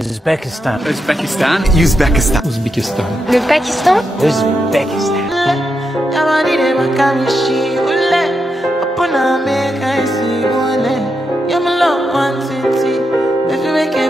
Uzbekistan. Uzbekistan. Uzbekistan. Uzbekistan. Le Pakistan Uzbekistan.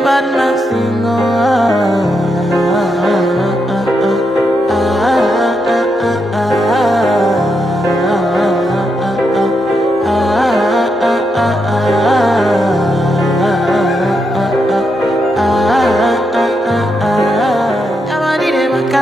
Bad man, see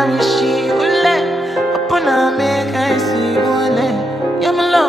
nami shikule Apona meka isigule Ya mlo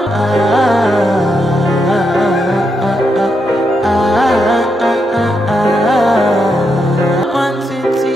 One city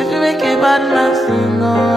If you make a bad man single